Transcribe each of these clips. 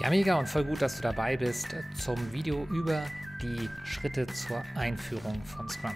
Ja, mega und voll gut, dass du dabei bist zum Video über die Schritte zur Einführung von Scrum.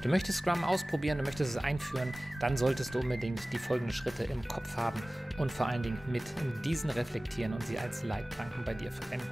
Du möchtest Scrum ausprobieren, du möchtest es einführen, dann solltest du unbedingt die folgenden Schritte im Kopf haben und vor allen Dingen mit diesen reflektieren und sie als Leitplanken bei dir verwenden.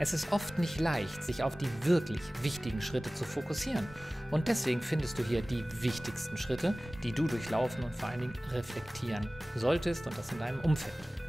Es ist oft nicht leicht, sich auf die wirklich wichtigen Schritte zu fokussieren. Und deswegen findest du hier die wichtigsten Schritte, die du durchlaufen und vor allen Dingen reflektieren solltest und das in deinem Umfeld.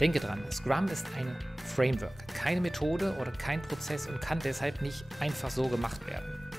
Denke dran, Scrum ist ein Framework, keine Methode oder kein Prozess und kann deshalb nicht einfach so gemacht werden.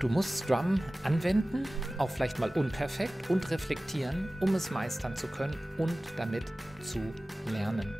Du musst Scrum anwenden, auch vielleicht mal unperfekt und reflektieren, um es meistern zu können und damit zu lernen.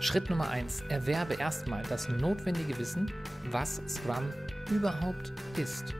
Schritt Nummer 1. Erwerbe erstmal das notwendige Wissen, was Scrum überhaupt ist.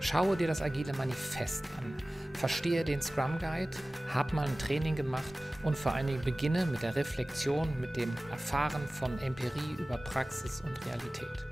Schaue dir das agile Manifest an, verstehe den Scrum Guide, hab mal ein Training gemacht und vor allen Dingen beginne mit der Reflexion, mit dem Erfahren von Empirie über Praxis und Realität.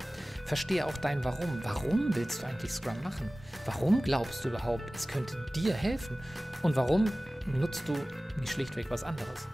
Verstehe auch dein Warum. Warum willst du eigentlich Scrum machen? Warum glaubst du überhaupt, es könnte dir helfen? Und warum nutzt du nicht schlichtweg was anderes?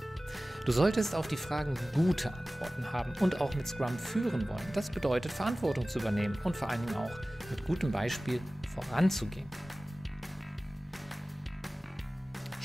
Du solltest auf die Fragen gute Antworten haben und auch mit Scrum führen wollen. Das bedeutet, Verantwortung zu übernehmen und vor allen Dingen auch mit gutem Beispiel voranzugehen.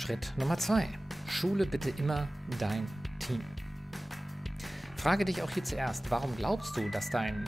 Schritt Nummer zwei: Schule bitte immer dein Team. Frage dich auch hier zuerst, warum glaubst du, dass dein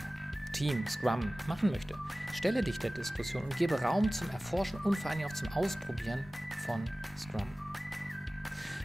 Team Scrum machen möchte? Stelle dich der Diskussion und gebe Raum zum Erforschen und vor allem auch zum Ausprobieren von Scrum.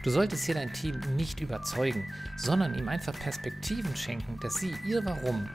Du solltest hier dein Team nicht überzeugen, sondern ihm einfach Perspektiven schenken, dass sie ihr Warum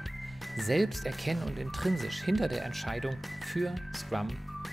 selbst erkennen und intrinsisch hinter der Entscheidung für Scrum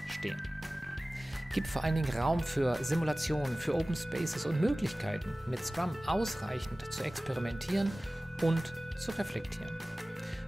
stehen. Gib vor allen Dingen Raum für Simulationen, für Open Spaces und Möglichkeiten, mit Scrum ausreichend zu experimentieren und zu reflektieren.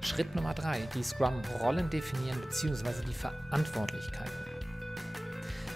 Schritt Nummer drei: die Scrum-Rollen definieren bzw. die Verantwortlichkeiten.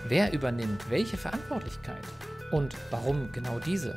Wer übernimmt welche Verantwortlichkeit und warum genau diese?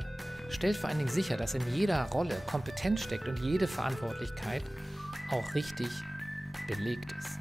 Stellt vor allen Dingen sicher, dass in jeder Rolle Kompetenz steckt und jede Verantwortlichkeit auch richtig belegt ist.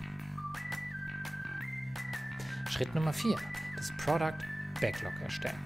Schritt Nummer 4. Das Product Backlog erstellen.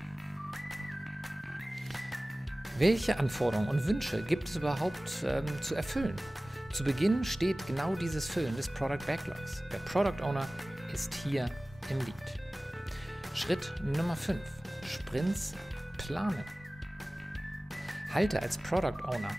Welche Anforderungen und Wünsche gibt es überhaupt ähm, zu erfüllen? Zu Beginn steht genau dieses Füllen des Product Backlogs. Der Product Owner ist hier im Lead. Schritt Nummer 5. Sprints planen. Halte als Product Owner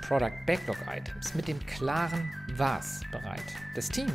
Product Backlog Items mit dem klaren Was bereit. Das Team,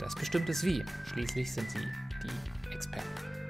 das bestimmt es Wie. Schließlich sind sie die Experten.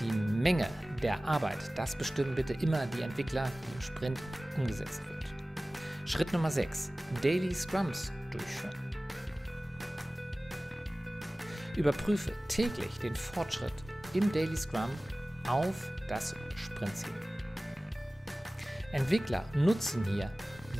Die Menge der Arbeit, das bestimmen bitte immer die Entwickler, die im Sprint umgesetzt wird. Schritt Nummer 6. Daily Scrums durchführen. Überprüfe täglich den Fortschritt im Daily Scrum auf das Sprintziel. Entwickler nutzen hier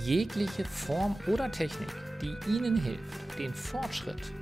jegliche Form oder Technik, die ihnen hilft, den Fortschritt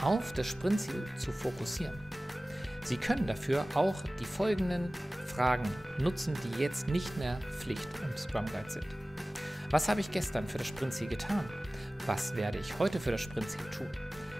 auf das Sprintziel zu fokussieren. Sie können dafür auch die folgenden Fragen nutzen, die jetzt nicht mehr Pflicht im Scrum Guide sind. Was habe ich gestern für das Sprintziel getan? Was werde ich heute für das Sprintziel tun?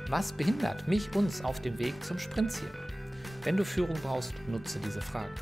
Was behindert mich uns auf dem Weg zum Sprintziel? Wenn du Führung brauchst, nutze diese Fragen.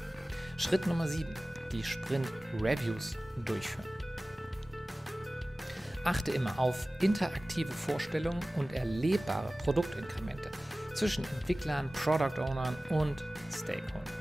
Schritt Nummer 7. Die Sprint-Reviews durchführen. Achte immer auf interaktive Vorstellungen und erlebbare Produktinkremente zwischen Entwicklern, Product Ownern und Stakeholdern.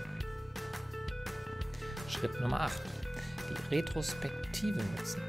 Schritt Nummer 8. Die Retrospektive nutzen.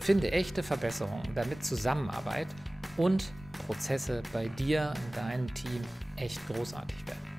Finde echte Verbesserungen, damit Zusammenarbeit und Prozesse bei dir in deinem Team echt großartig werden.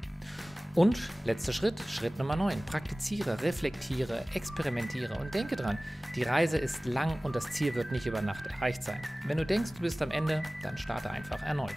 Und letzter Schritt, Schritt Nummer 9. Praktiziere, reflektiere, experimentiere und denke dran, die Reise ist lang und das Ziel wird nicht über Nacht erreicht sein. Wenn du denkst, du bist am Ende, dann starte einfach erneut.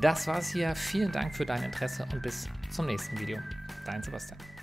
Das war's hier. Vielen Dank für dein Interesse und bis zum nächsten Video. Dein Sebastian.